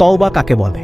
তওবা কাকে বলে?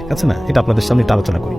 ঠিক আছে না? এটা আপনাদের সামনে একটু আলোচনা করি।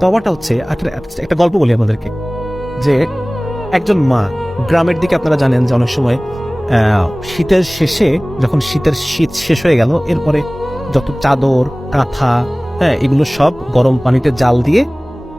তওবাটা হচ্ছে একটা- গল্প বলি আপনাদেরকে, যে একজন মা, গ্রামের দিকে আপনারা জানেন যে অনেক সময় শীতের শেষে, যখন শীতের শীত শেষ হয়ে গেল, এরপরে যত চাদর, কাঁথা হ্যাঁ এগুলো সব গরম পানিতে জাল দিয়ে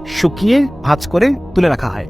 শুকিয়ে ভাঁজ করে তুলে রাখা হয়।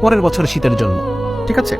পরের বছর শীতের জন্য, ঠিক আছে?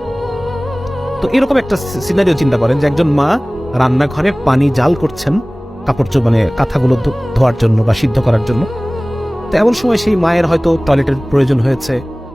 তো এরকম একটা সিনারিও চিন্তা করেন যে একজন মা রান্নাঘরে পানি জাল করছেন কাপড় মানে কাঁথাগুলো ধোয়ার জন্য বা সিদ্ধ করার জন্য। তো এমন সময় সেই মায়ের হয়তো টয়লেটের প্রয়োজন হয়েছে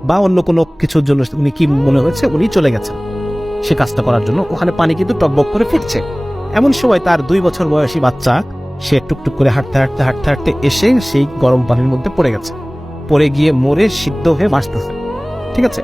বা অন্য কোনো কিছুর জন্য উনি কি মনে হয়েছে, উনি চলে গেছেন। সে কাজটা করার জন্য ওখানে পানি কিন্তু টকবক করে ফিরছে এমন সময় তার দুই বছর বয়সী বাচ্চা, সে টুকটুক করে হাঁটতে হাঁটতে হাঁটতে হাঁটতে এসে সেই গরম পানির মধ্যে পড়ে গেছে। পড়ে গিয়ে মরে সিদ্ধ হয়ে বাঁচতেছে ঠিক আছে?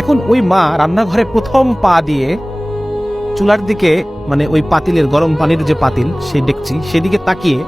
এখন ওই মা রান্নাঘরে প্রথম পা দিয়ে চুলার দিকে মানে ওই পাতিলের গরম পানির যে পাতিল সেই ডেকচি সেদিকে তাকিয়ে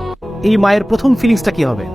এই মায়ের প্রথম ফিলিংসটা কি হবে?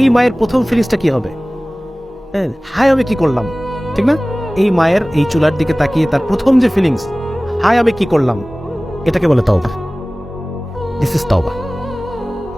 এই মায়ের প্রথম ফিলিংসটা কি হবে? হ্যাঁ, আমি কি করলাম? ঠিক না? এই মায়ের এই চুলার দিকে তাকিয়ে তার প্রথম যে ফিলিংস হায় আমি কি করলাম? এটাকে বলে তওবা। দিস ইজ তওবা।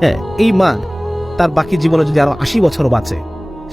হ্যাঁ এই মা তার বাকি জীবনে যদি আরও আশি বছর বাঁচে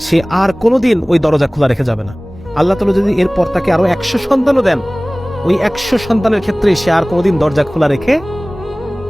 সে আর কোনোদিন ওই দরজা খোলা রেখে যাবে না। আল্লাহ তালা যদি এরপর তাকে আরও একশো সন্তানও দেন ওই একশো সন্তানের ক্ষেত্রে সে আর কোনোদিন দরজা খোলা রেখে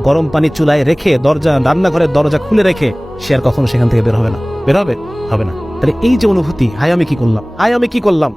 গরম পানি চুলায় রেখে দরজা, রান্নাঘরের দরজা খুলে রেখে সে আর কখনো সেখান থেকে বের হবে না। বের হবে? হবে না। তাহলে এই যে অনুভূতি, হায় আমি কি করলাম? হায় আমি কি করলাম?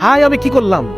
হায় আমি কি করলাম?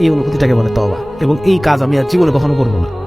এই অনুভূতিটাকে বলে তওবা। এবং এই কাজ আমি আর জীবনে কখনো করব না।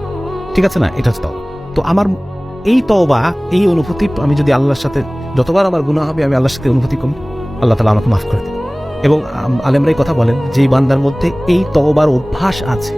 ঠিক আছে না? এটা হচ্ছে তো আমার এই তওবা, এই অনুভূতি আমি যদি আল্লাহর সাথে, যতবার আমার গুনাহ হবে, আমি আল্লাহর সাথে অনুভূতি করি আল্লাহ তালা আমাকে মাফ করে দেবে এবং আলেমরাই কথা বলেন যে বান্দার মধ্যে এই তওবার অভ্যাস আছে।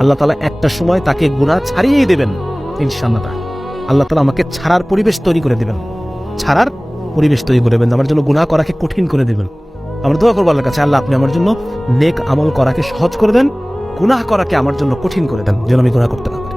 আল্লাহ তালা একটা সময় তাকে গুনাহ ছাড়িয়েই দেবেন, ইনশাআল্লাহ তাআলা। আল্লাহ তালা আমাকে ছাড়ার পরিবেশ তৈরি করে দেবেন। ছাড়ার পরিবেশ তৈরি করে দেবেন, আমার জন্য গুনাহ করাকে কঠিন করে দেবেন। আমরা দোয়া করব আল্লাহর কাছে, আল্লাহ আপনি আমার জন্য নেক আমল করাকে সহজ করে দেন, গুনাহ করাকে আমার জন্য কঠিন করে দেন, যেন আমি গুনাহ করতে না পারি।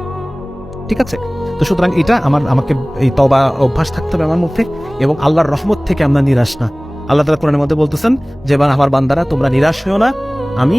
ঠিক আছে? তো সুতরাং এটা আমার, আমাকে এই তবা অভ্যাস থাকতে হবে আমার মধ্যে এবং আল্লাহর রহমত থেকে আমরা নিরাশ না। আল্লাহ তালা কোরআনের মধ্যে বলতেছেন, যে আমার বান্দারা, তোমরা নিরাশ হয়েও না। আমি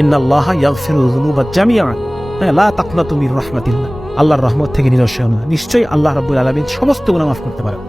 ইন্নাল্লাহ যুনুবা হ্যাঁ লা তুমি আল্লাহর রহমত থেকে নিরাশ হয়েও না। নিশ্চয়ই আল্লাহ রাব্বুল আলমিন সমস্ত গুণা মাফ করতে পারেন।